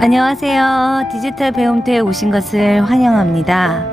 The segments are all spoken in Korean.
안녕하세요. 디지털 배움터에 오신 것을 환영합니다.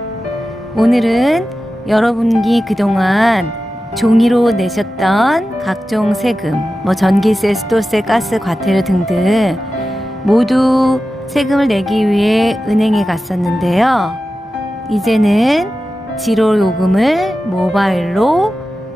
오늘은 여러분이 그동안 종이로 내셨던 각종 세금, 뭐 전기세, 수도세, 가스, 과태료 등등 모두 세금을 내기 위해 은행에 갔었는데요. 이제는 지로 요금을 모바일로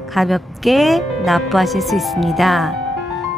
가볍게 납부하실 수 있습니다.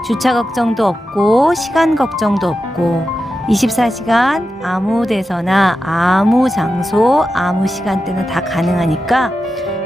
주차 걱정도 없고 시간 걱정도 없고 24시간 아무 데서나 아무 장소 아무 시간대는 다 가능하니까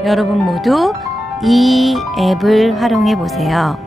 여러분 모두 이 앱을 활용해 보세요.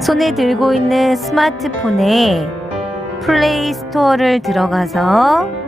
손에 들고 있는 스마트폰에 플레이 스토어를 들어가서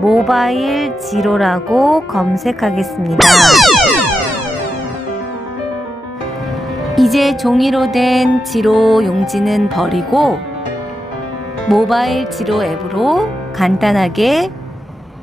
모바일 지로라고 검색하겠습니다. 이제 종이로 된 지로 용지는 버리고 모바일 지로 앱으로 간단하게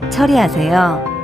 처리하세요.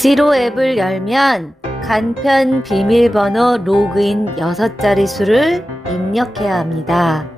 지로 앱을 열면 간편 비밀번호 로그인 6자리 수를 입력해야 합니다.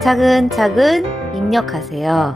차근차근 입력하세요.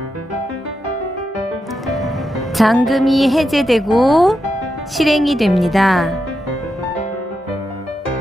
잔금이 해제되고 실행이 됩니다.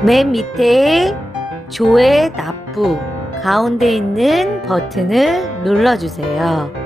맨 밑에 조회 납부 가운데 있는 버튼을 눌러주세요.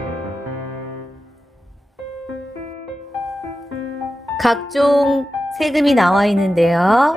각종 세금이 나와 있는데요.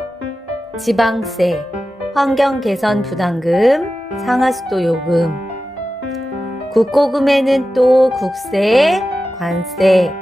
지방세, 환경 개선 부담금, 상하수도 요금, 국고금에는 또 국세, 관세,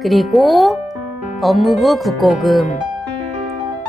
그리고 법무부 국고금,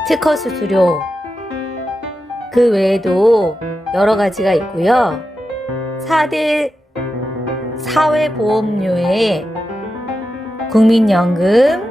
특허 수수료, 그 외에도 여러 가지가 있고요. 4대 사회보험료에 국민연금,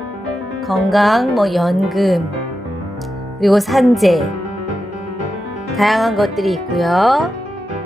건강, 뭐 연금, 그리고 산재, 다양한 것들이 있고요.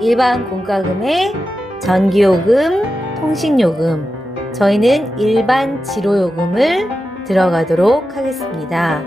일반 공과금에 전기요금, 통신요금, 저희는 일반 지로요금을 들어가도록 하겠습니다.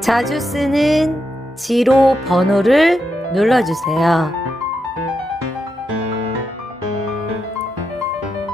자주 쓰는 지로 번호를 눌러주세요.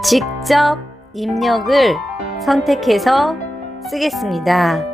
직접 입력을 선택해서 쓰겠습니다.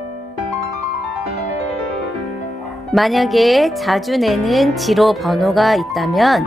만약에 자주 내는 지로 번호가 있다면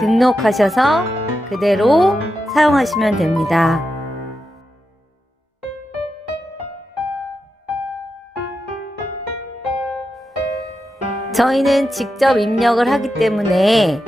등록하셔서 그대로 사용하시면 됩니다. 저희는 직접 입력을 하기 때문에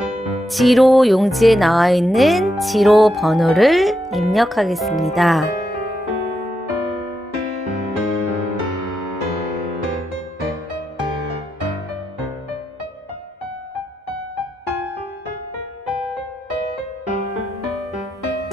지로 용지에 나와 있는 지로 번호를 입력하겠습니다.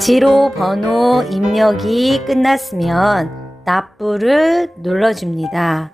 지로 번호 입력이 끝났으면 납부를 눌러줍니다.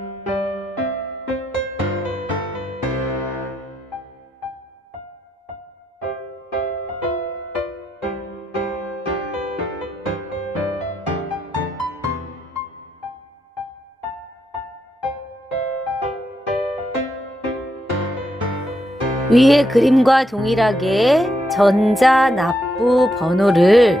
위의 그림과 동일하게 전자 납부 번호를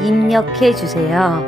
입력해 주세요.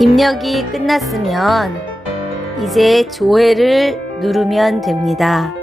입력이 끝났으면 이제 조회를 누르면 됩니다.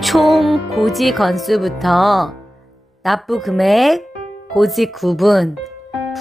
총 고지 건수부터 납부 금액, 고지 구분,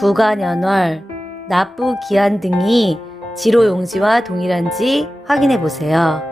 부가연월, 납부 기한 등이 지로 용지와 동일한지 확인해 보세요.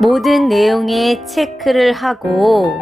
모든 내용에 체크를 하고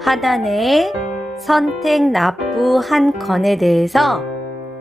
하단에 선택 납부 한 건에 대해서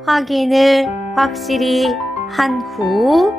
확인을 확실히 한 후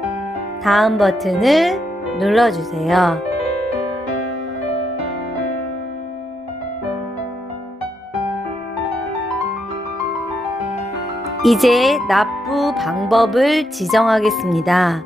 다음 버튼을 눌러주세요. 이제 납부 방법을 지정하겠습니다.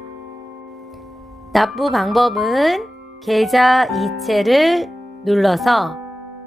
납부 방법은 계좌 이체를 눌러서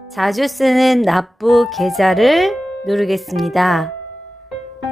자주 쓰는 납부 계좌를 누르겠습니다.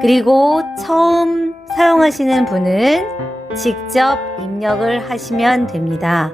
그리고 처음 사용하시는 분은 직접 입력을 하시면 됩니다.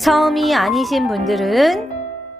처음이 아니신 분들은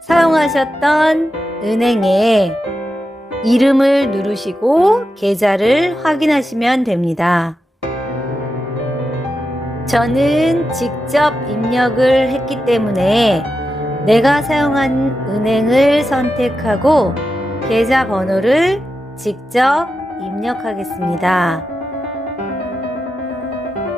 사용하셨던 은행에 이름을 누르시고 계좌를 확인하시면 됩니다. 저는 직접 입력을 했기 때문에 내가 사용한 은행을 선택하고 계좌 번호를 직접 입력하겠습니다.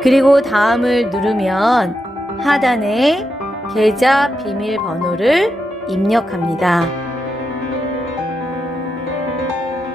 그리고 다음을 누르면 하단에 계좌 비밀번호를 입력합니다.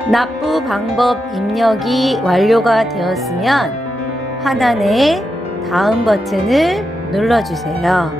납부 방법 입력이 완료가 되었으면 하단에 다음 버튼을 눌러주세요.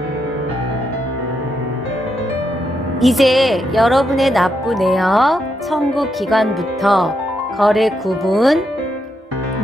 이제 여러분의 납부 내역, 청구 기간부터 거래 구분,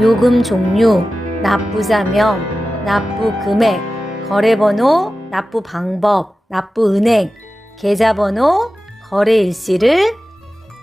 요금 종류, 납부자명, 납부 금액, 거래 번호, 납부 방법, 납부 은행, 계좌 번호, 거래 일시를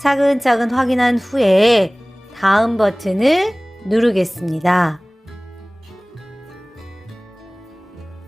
차근차근 확인한 후에 다음 버튼을 누르겠습니다.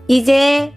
이제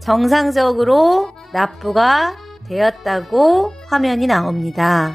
정상적으로 납부가 되었다고 화면이 나옵니다.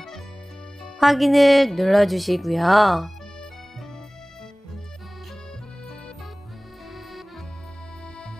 확인을 눌러주시고요.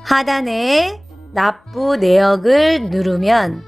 하단에 납부 내역을 누르면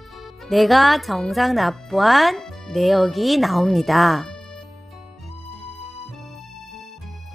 내가 정상 납부한 내역이 나옵니다.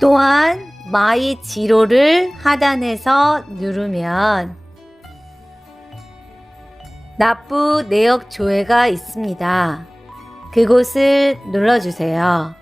또한 마이 지로를 하단에서 누르면 납부 내역 조회가 있습니다. 그곳을 눌러주세요.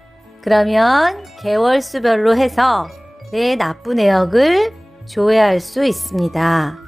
그러면 개월수별로 해서 내 납부 내역을 조회할 수 있습니다.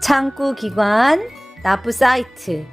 창구 기관, 납부 사이트,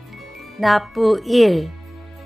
납부 일,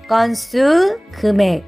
건수, 금액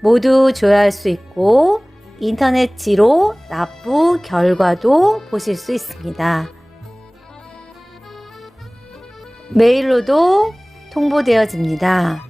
모두 조회할 수 있고 인터넷 지로 납부 결과도 보실 수 있습니다. 메일로도 통보되어집니다.